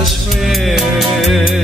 has failed.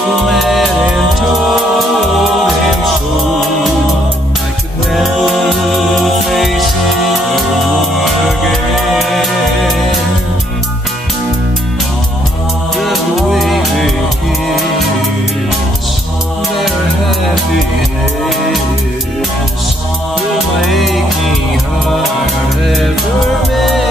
Superman.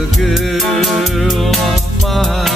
Happiness will my